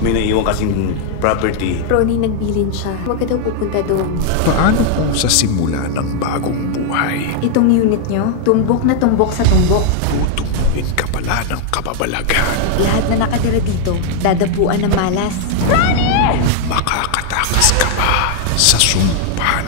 May naiwan kasing property. Ronnie, nagbilin siya. Huwag ka daw pupunta doon. Paano kung sa simula ng bagong buhay, Itong unit nyo, tumbok na tumbok sa tumbok. tutubuin ka pala ng kababalaghan? Lahat na nakatira dito, dadapuan ng malas. Ronnie! Makakatakas ka ba sa sumpa